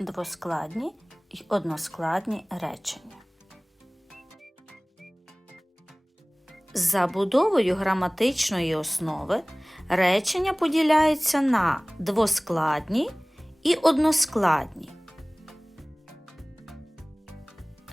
двоскладні й односкладні речення. За будовою граматичної основи речення поділяються на двоскладні і односкладні.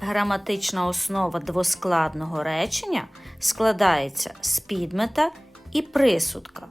Граматична основа двоскладного речення складається з підмета і присудка.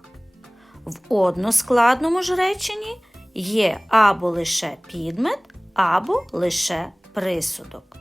В односкладному ж реченні є або лише підмет, або лише присудок.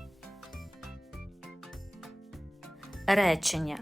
Речення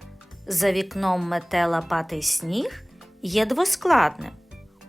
За вікном мете лопатий сніг є двоскладним,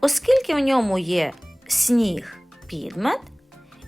оскільки в ньому є сніг підмет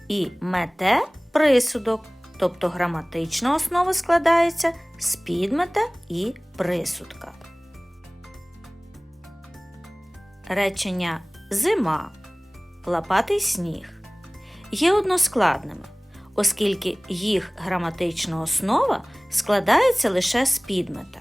і мете присудок, тобто граматична основа складається з підмета і присудка. Речення зима, лопатий сніг є односкладними, оскільки їх граматична основа складається лише з підмета.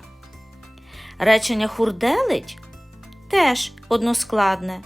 Речення хурделить теж односкладне,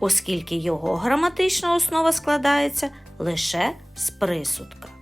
оскільки його граматична основа складається лише з присудка.